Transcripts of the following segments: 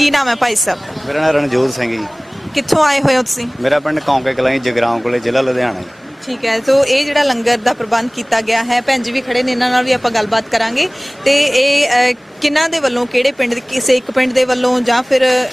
ਕੀ ਨਾਮ ਹੈ ਭਾਈ ਸਾਹਿਬ? ਮੇਰਾ ਨਾਮ ਰਣਜੋਤ ਸਿੰਘ ਜੀ। ਕਿੱਥੋਂ ਆਏ ਹੋਏ ਹੋ ਤੁਸੀਂ? ਮੇਰਾ ਪਿੰਡ ਕੌਂਕੇ ਕਲਾਂ ਜਗਰਾਉਂ ਕੋਲੇ ਜ਼ਿਲ੍ਹਾ ਲੁਧਿਆਣਾ ਜੀ। ਠੀਕ ਹੈ ਸੋ ਇਹ ਜਿਹੜਾ ਲੰਗਰ ਦਾ ਪ੍ਰਬੰਧ ਕੀਤਾ ਗਿਆ ਹੈ ਭੈਣ ਜੀ ਵੀ ਖੜੇ ਨੇ ਇਹਨਾਂ ਨਾਲ ਵੀ ਆਪਾਂ ਗੱਲਬਾਤ ਕਰਾਂਗੇ। ਤੇ ਇਹ ਅ, ਕਿਹਨਾਂ ਦੇ ਵੱਲੋਂ ਕਿਹੜੇ ਪਿੰਡ ਦੇ- ਕਿਸੇ ਇੱਕ ਪਿੰਡ ਦੇ ਵੱਲੋਂ ਜਾਂ ਫਿਰ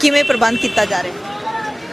ਕਿਵੇਂ ਪ੍ਰਬੰਧ ਕੀਤਾ ਜਾ ਰਿਹਾ?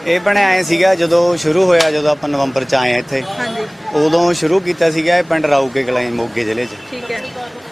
ਇਹ ਬਣਿਆ ਐ ਸੀਗਾ ਜਦੋਂ ਸ਼ੁਰੂ ਹੋਇਆ ਜਦੋਂ ਆਪਾਂ ਨਵੰਬਰ ਚ ਆਏ ਆ ਇੱਥੇ। ਹਾਂਜੀ। ਉਦੋਂ ਸ਼ੁਰੂ ਕੀਤਾ ਸੀਗਾ ਇਹ ਪਿੰਡ ਰਾਊਕੇ ਕਲਾਂ ਮੋਗੇ ਜ਼ਿਲ੍ਹੇ 'ਚ। ਠੀਕ ਹੈ।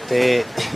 ਤੇ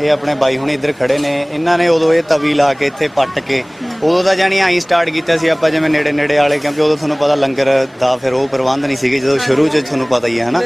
ਇਹ ਆਪਣੇ ਬਾਈ ਹੁਣੇ ਇੱਧਰ ਖੜੇ ਨੇ। ਇਹਨਾਂ ਨੇ ਉਦੋਂ ਇਹ ਤਵੀ ਲਾ ਕੇ ਇੱਥੇ ਪੱਟ ਕੇ ਉਦੋਂ ਤਾਂ ਜਾਨੀ ਆਈ ਸਟਾਰਟ ਕੀਤਾ ਸੀ ਆਪਾਂ ਜਿਵੇਂ ਨੇੜੇ ਨੇੜੇ ਵਾਲੇ ਕਿਉਂਕਿ ਉਦੋਂ ਤੁਹਾਨੂੰ ਪਤਾ ਲੰਗਰ ਦਾ ਫਿਰ ਉਹ ਪ੍ਰਬੰਧ ਨਹੀਂ ਸੀਗੇ ਜਦੋਂ ਸ਼ੁਰੂ 'ਚ ਤੁਹਾਨੂੰ ਪਤਾ ਹੀ ਹੈ ਹਨਾ?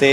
ਤੇ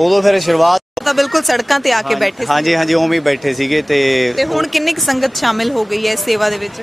ਉਦੋਂ ਫਿਰ ਸ਼ੁਰੂਆਤ ਤਾਂ ਬਿਲਕੁਲ ਸੜਕਾਂ ਤੇ ਆ ਕੇ ਬੈਠੇ ਸੀ। ਹਾਂਜੀ ਹਾਂਜੀ ਉਵੇਂ ਹੀ ਬੈਠੇ ਸੀਗੇ ਤੇ ਤੇ ਹੁਣ ਕਿੰਨੀ ਕੁ ਸੰਗਤ ਸ਼ਾਮਿਲ ਹੋ ਗਈ ਹੈ ਇਸ ਸੇਵਾ ਦੇ ਵਿੱਚ?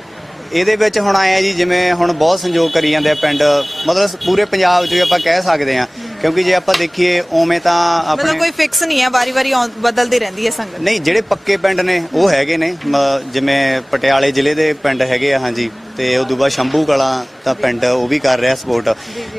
ਇਹਦੇ ਵਿੱਚ ਹੁਣ ਆਏ ਆ ਜੀ ਜਿਵੇਂ ਹੁਣ ਬਹੁਤ ਸੰਯੋਗ ਕਰੀ ਜਾਂਦੇ ਆ ਪਿੰਡ। ਮਤਲਬ ਪੂਰੇ ਪੰਜਾਬ 'ਚ ਵੀ ਆਪਾਂ ਕਹਿ ਸਕਦੇ ਆ। ਕਿਉਂਕਿ ਜੇ ਆਪਾਂ ਦੇਖੀਏ ਉਵੇਂ ਤਾਂ ਮਤਲਬ ਆਪਣੇ ਕੋਈ ਫਿਕਸ ਨਹੀਂ ਹੈ ਵਾਰੀ-ਵਾਰੀ ਆਉਂ- ਬਦਲਦੀ ਰਹਿੰਦੀ ਹੈ ਸੰਗਤ। ਨਹੀਂ ਜਿਹੜੇ ਪੱਕੇ ਪਿੰਡ ਨੇ ਉਹ ਹੈਗੇ ਨੇ। ਮ- ਜਿਵੇਂ ਪਟਿਆਲੇ ਜ਼ਿਲ੍ਹੇ ਦੇ ਪਿੰਡ ਹੈਗੇ ਆ ਹਾਂਜੀ। ਤੇ ਉਦੋਂ ਬਾਅਦ ਸ਼ੰਭੂ ਕਲਾਂ ਦਾ ਪਿੰਡ ਉਹ ਵੀ ਕਰ ਰਿਹਾ ਸਪੋਰਟ।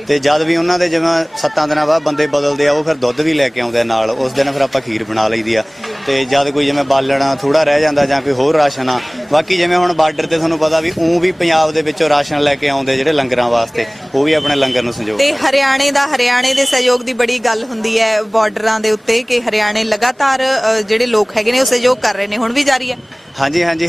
ਤੇ ਜਦ ਵੀ ਉਹਨਾਂ ਦੇ ਜਿਵੇਂ ਸੱਤਾਂ ਦਿਨਾਂ ਬਾਅਦ ਬੰਦੇ ਬਦਲਦੇ ਆ ਉਹ ਫਿਰ ਦੁੱਧ ਵੀ ਲੈ ਕੇ ਆਉਂਦੇ ਆ ਨਾਲ। ਉਸ ਦਿਨ ਫਿਰ ਆਪਾਂ ਖੀਰ ਬਣਾ ਲਈਦੀ ਆ। ਤੇ ਜਦ ਕੋਈ ਜਿਵੇਂ ਬਾਲਣਾ ਥੋੜਾ ਰਹਿ ਜਾਂਦਾ ਜਾਂ ਕੋਈ ਹੋਰ ਰਾਸ਼ਨ ਆ ਬਾਕੀ ਜਿਵੇਂ ਹੁਣ ਬਾਰਡਰ ਤੇ ਤੁਹਾਨੂੰ ਪਤਾ ਵੀ ਉਹ ਵੀ ਪੰਜਾਬ ਦੇ ਵਿੱਚੋਂ ਰਾਸ਼ਨ ਲੈ ਕੇ ਆਉਂਦੇ ਜਿਹੜੇ ਲੰਗਰਾਂ ਵਾਸਤੇ ਉਹ ਵੀ ਆਪਣੇ ਲੰਗਰ ਨੂੰ ਸੰਜੋਗ ਤੇ ਹਰਿਆਣੇ ਦਾ ਹਰਿਆਣੇ ਦੇ ਸਹਿਯੋਗ ਦੀ ਬੜੀ ਗੱਲ ਹੁੰਦੀ ਹੈ ਬਾਰਡਰਾਂ ਦੇ ਉੱਤੇ ਕਿ ਹਰਿਆਣੇ ਲਗਾਤਾਰ ਜਿਹੜੇ ਲੋਕ ਹੈਗੇ ਨੇ ਉਹ ਸਹਿਯੋਗ ਕਰ ਰਹੇ ਨੇ ਹੁਣ ਵੀ ਜਾਰੀ ਹੈ। ਹਾਂਜੀ ਹਾਂਜੀ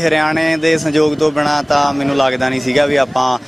ਹਰਿਆਣੇ ਦੇ ਸੰਯੋਗ ਤੋਂ ਬਿਨਾ ਤਾਂ ਮੈਨੂੰ ਲੱਗਦਾ ਨਹੀਂ ਸੀਗਾ ਵੀ ਆਪਾਂ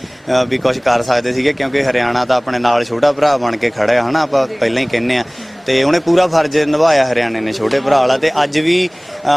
ਵੀ ਕੁਝ ਕਰ ਸਕਦੇ ਸੀਗੇ ਕਿਉਂਕਿ ਹਰਿਆਣਾ ਤਾਂ ਆਪਣੇ ਨਾਲ ਛੋਟਾ ਭਰਾ ਬਣ ਕੇ ਖੜਾ ਹੈ ਹਨਾ ਆਪਾਂ ਪਹਿਲਾਂ ਹੀ ਕਹਿੰਨੇ ਆ ਤੇ ਉਹਨੇ ਪੂਰਾ ਫਰਜ਼ ਨਿਭਾਇਆ ਹਰਿਆਣੇ ਨੇ ਛੋਟੇ ਭਰਾ ਵਾਲਾ ਤੇ ਅੱਜ ਵੀ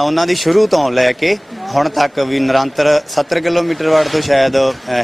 ਉਹਨਾਂ ਦੀ ਸ਼ੁਰੂ ਤੋਂ ਲੈ ਕੇ ਹੁਣ ਤੱਕ ਵੀ ਨਿਰੰਤਰ 70 ਕਿਲੋਮੀਟਰ ਵਾਟ ਤੋਂ ਸ਼ਾਇਦ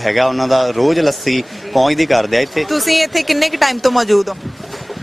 ਹੈਗਾ ਉਹਨਾਂ ਦਾ ਰੋਜ਼ ਲੱਸੀ ਪਹੁੰਚਦੀ ਕਰਦੇ ਆ ਇੱਥੇ। ਤੁਸੀਂ ਇੱਥੇ ਕਿੰਨੇ ਕੁ ਟਾਈਮ ਤੋਂ ਮੌਜੂਦ ਹੋ?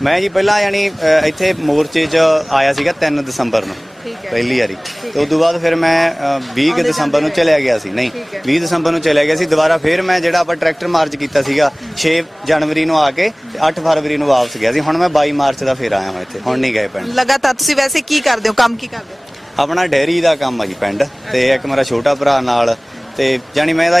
ਮੈਂ ਜੀ ਪਹਿਲਾਂ ਯਾਨੀ ਇੱਥੇ ਮੋਰਚੇ 'ਚ ਆਇਆ ਸੀਗਾ 3 ਦਸੰਬਰ ਨੂੰ। ਪਹਿਲੀ ਵਾਰੀ। ਤੇ ਉਸ ਤੋਂ ਬਾਅਦ ਫਿਰ ਮੈਂ ਅ, 20 ਕੁ ਦਸੰਬਰ ਨੂੰ ਚਲਿਆ ਗਿਆ ਸੀ। ਨਹੀਂ 20 ਦਸੰਬਰ ਨੂੰ ਚਲਿਆ ਗਿਆ ਸੀ। ਦੁਬਾਰਾ ਫਿਰ ਮੈਂ ਜਿਹੜਾ ਆਪਾਂ ਟਰੈਕਟਰ ਮਾਰਚ ਕੀਤਾ ਸੀਗਾ 6 ਜਨਵਰੀ ਨੂੰ ਆ ਕੇ ਤੇ 8 ਫਰਵਰੀ ਨੂੰ ਵਾਪਸ ਗਿਆ ਸੀ। ਹੁਣ ਮੈਂ 22 ਮਾਰਚ ਦਾ ਫਿਰ ਆਇਆ ਹਾਂ ਇੱਥੇ। ਹੁਣ ਨਹੀਂ ਗਏ ਪਿੰਡ। ਲਗਾਤਾਰ ਤੁਸੀਂ ਵੈਸੇ ਕੀ ਕਰਦੇ ਹੋ? ਕੰਮ ਕੀ ਕਰਦੇ ਹੋ? ਆਪਣਾ ਡੈਰੀ ਦਾ ਕੰਮ ਆ ਜੀ ਪਿੰਡ ਤੇ ਇੱਕ ਮੇਰਾ ਛੋਟਾ ਭਰਾ ਨਾਲ ਤੇ ਜਾਨੀ ਮੈਂ ਤਾਂ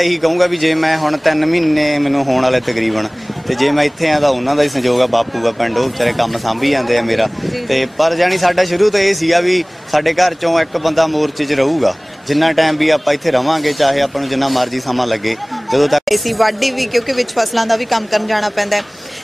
ਇਹੀ ਕਹੂੰਗਾ ਵੀ ਜੇ ਮੈਂ ਹੁਣ 3 ਮਹੀਨੇ ਮੈਨੂੰ ਹੋਣ ਵਾਲੇ ਤਕਰੀਬਨ ਤੇ ਜੇ ਮੈਂ ਇੱਥੇ ਆ ਤਾਂ ਉਹਨਾਂ ਦਾ ਹੀ ਸੰਯੋਗ ਆ ਬਾਪੂ ਆ ਪਿੰਡ ਉਹ ਵਿਚਾਰੇ ਕੰਮ ਸਾਂਭੀ ਜਾਂਦੇ ਆ ਮੇਰਾ। ਤੇ ਪਰ ਜਾਨੀ ਸਾਡਾ ਸ਼ੁਰੂ ਤੋਂ ਇਹ ਸੀਗਾ ਵੀ ਸਾਡੇ ਘਰ ਚੋਂ ਇੱਕ ਬੰਦਾ ਮੋਰਚੇ 'ਚ ਰਹੂਗਾ। ਜਿੰਨਾ ਟਾਈਮ ਵੀ ਆਪਾਂ ਇੱਥੇ ਰਵਾਂਗੇ ਚਾਹੇ ਆਪਾਂ ਨੂੰ ਜਿੰਨਾ ਮਰਜ਼ੀ ਸਮਾਂ ਲੱਗੇ ਜਦੋਂ ਤੱਕ ਇਸੀ ਵਾਢੀ ਵੀ ਕਿਉਂਕਿ ਵਿੱਚ ਫਸਲਾਂ ਦਾ ਵੀ ਕੰਮ ਕਰਨ ਜਾਣਾ ਪੈਂਦਾ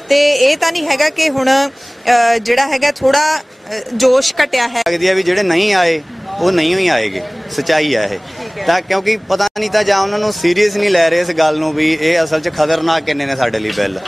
ਤੇ ਇਹ ਤਾਂ ਨਹੀਂ ਹੈਗਾ ਕਿ ਹੁਣ ਜਿਹੜਾ ਹੈਗਾ ਥੋੜਾ ਜੋਸ਼ ਘਟਿਆ ਹੈ। ਲੱਗਦੀ ਆ ਵੀ ਜਿਹੜੇ ਨਹੀਂ ਆਏ ਉਹ ਨਹੀਂ ਹੀ ਆਏਗੇ। ਸਚਾਈ ਹੈ ਇਹ। ਤਾਂ ਕਿਉਂਕਿ ਪਤਾ ਨਹੀਂ ਤਾਂ ਜਾਂ ਉਹਨਾਂ ਨੂੰ ਸੀਰੀਅਸ ਨਹੀਂ ਲੈ ਰਹੇ ਇਸ ਗੱਲ ਨੂੰ ਵੀ ਇਹ ਅਸਲ 'ਚ ਖਤਰਨਾਕ ਕਿੰਨੇ ਨੇ ਸਾਡੇ ਲਈ ਬਿੱਲ।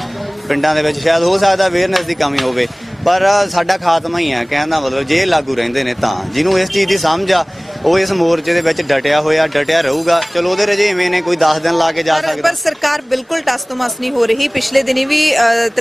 ਪਿੰਡਾਂ ਦੇ ਵਿੱਚ ਸ਼ਾਇਦ ਹੋ ਸਕਦਾ ਅਵੇਅਰਨੈਸ ਦੀ ਕਮੀ ਹੋਵੇ। ਪਰ ਸਾਡਾ ਖਾਤਮਾ ਹੀ ਹੈ ਕਹਿਣ ਦਾ ਮਤਲਬ ਜੇ ਲਾਗੂ ਰਹਿੰਦੇ ਨੇ ਤਾਂ। ਜਿਹਨੂੰ ਇਸ ਚੀਜ਼ ਦੀ ਸਮਝ ਆ ਉਹ ਇਸ ਮੋਰਚੇ ਦੇ ਵਿੱਚ ਡਟਿਆ ਹੋਇਆ ਡਟਿਆ ਰਹੂਗਾ। ਚਲੋ ਉਹਦੇ ਰਜੇਵੇਂ ਨੇ ਕੋਈ 10 ਦਿਨ ਲਾ ਕੇ ਜਾ ਸਕਦਾ। ਪਰ ਸਰਕਾਰ ਬਿਲਕੁਲ ਟਸ ਤੋਂ ਮਸ ਨਹੀਂ ਹੋ ਰਹੀ। ਪਿਛਲੇ ਦਿਨੀ ਵੀ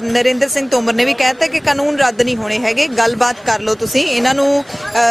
ਨਰਿੰਦਰ ਸਿੰਘ ਤੋਮਰ ਨੇ ਵੀ ਕਹਿਤਾ ਕਿ ਕਾਨੂੰਨ ਰੱਦ ਨਹੀਂ ਹੋਣੇ ਹੈਗੇ। ਗੱਲਬਾਤ ਕਰ ਲਓ ਤੁਸੀਂ। ਇਹਨਾਂ ਨੂੰ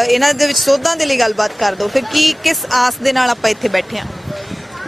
ਇਹਨਾਂ ਦੇ ਵਿੱਚ ਸੋਧਾਂ ਦੇ ਲਈ ਗੱਲਬਾਤ ਕਰ ਦਿਓ। ਫਿਰ ਕੀ ਕਿਸ ਆਸ ਦੇ ਨਾਲ ਆਪਾਂ ਇੱਥੇ ਬੈਠੇ ਹਾਂ?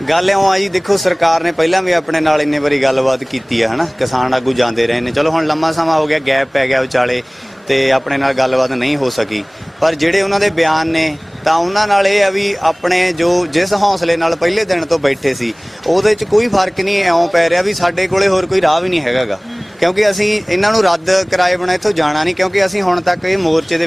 ਗੱਲ ਇਉਂ ਆ ਜੀ, ਦੇਖੋ ਸਰਕਾਰ ਨੇ ਪਹਿਲਾਂ ਵੀ ਆਪਣੇ ਨਾਲ ਇੰਨੇ ਵਾਰੀ ਗੱਲਬਾਤ ਕੀਤੀ ਹੈ, ਹਨਾ? ਕਿਸਾਨ ਆਗੂ ਜਾਂਦੇ ਰਹੇ ਨੇ। ਚਲੋ ਹੁਣ ਲੰਮਾ ਸਮਾਂ ਹੋ ਗਿਆ, ਗੈਪ ਪੈ ਗਿਆ ਵਿਚਾਲੇ ਤੇ ਆਪਣੇ ਨਾਲ ਗੱਲਬਾਤ ਨਹੀਂ ਹੋ ਸਕੀ। ਪਰ ਜਿਹੜੇ ਉਹਨਾਂ ਦੇ ਬਿਆਨ ਨੇ, ਤਾਂ ਉਹਨਾਂ ਨਾਲ ਇਹ ਆ ਵੀ ਆਪਣੇ ਜੋ ਜਿਸ ਹੌਸਲੇ ਨਾਲ ਪਹਿਲੇ ਦਿਨ ਤੋਂ ਬੈਠੇ ਸੀ, ਉਹਦੇ 'ਚ ਕੋਈ ਫ਼ਰਕ ਨਹੀਂ ਐਉਂ ਪੈ ਰਿਹਾ ਵੀ ਸਾਡੇ ਕੋਲੇ ਹੋਰ ਕੋਈ ਰਾਹ ਵੀ ਨਹੀਂ ਹੈਗਾਗਾ। ਕਿਉਂਕਿ ਅਸੀਂ ਇਹਨਾਂ ਨੂੰ ਰੱਦ ਕਰਾਏ ਬਣਾ ਇੱਥੋਂ ਜਾਣਾ ਨਹੀਂ, ਕਿਉਂਕਿ ਅਸੀਂ ਹੁਣ ਤੱਕ ਇਹ ਮੋਰਚੇ ਦੇ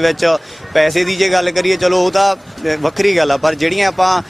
ਵਿੱਚ ਪੈਸੇ ਦੀ ਜੇ ਗੱਲ ਕਰੀਏ, ਚਲੋ ਉਹ ਤਾਂ ਵੱਖਰੀ ਗੱਲ ਆ, ਪਰ ਜਿਹੜੀਆਂ ਆਪਾਂ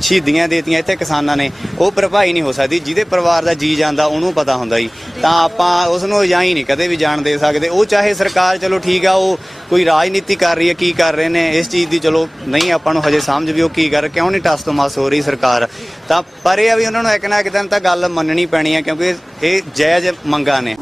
ਸ਼ਹੀਦੀਆਂ ਦੇਤੀਆਂ ਇੱਥੇ ਕਿਸਾਨਾਂ ਨੇ, ਉਹ ਭਰਪਾਈ ਨਹੀਂ ਹੋ ਸਕਦੀ, ਜਿਹਦੇ ਪਰਿਵਾਰ ਦਾ ਜੀ ਜਾਂਦਾ ਉਹਨੂੰ ਪਤਾ ਹੁੰਦਾ ਜੀ। ਤਾਂ ਆਪਾਂ ਉਸ ਨੂੰ ਅਜਾਈ ਨਹੀਂ ਕਦੇ ਵੀ ਜਾਣ ਦੇ ਸਕਦੇ। ਉਹ ਚਾਹੇ ਸਰਕਾਰ, ਚਲੋ ਠੀਕ ਆ, ਉਹ ਕੋਈ ਰਾਜਨੀਤੀ ਕਰ ਰਹੀ ਹੈ, ਕੀ ਕਰ ਰਹੇ ਨੇ, ਇਸ ਚੀਜ਼ ਦੀ ਚਲੋ ਨਹੀਂ ਆਪਾਂ ਨੂੰ ਹਜੇ ਸਮਝ ਵੀ ਉਹ ਕੀ ਕਰ, ਕਿਉਂ ਨਹੀਂ ਟਸ ਤੋਂ ਮਸ ਹੋ ਰਹੀ ਸਰਕਾਰ। ਤਾਂ ਪਰ ਇਹ ਆ ਵੀ ਉਹਨਾਂ ਨੂੰ ਇੱਕ ਨਾ ਇੱਕ ਦਿਨ ਤਾਂ ਗੱਲ ਮੰਨਣੀ ਪੈਣੀ ਹੈ ਕਿਉਂਕਿ ਇਹ ਜਾਇਜ਼ ਮੰਗਾਂ ਨੇ।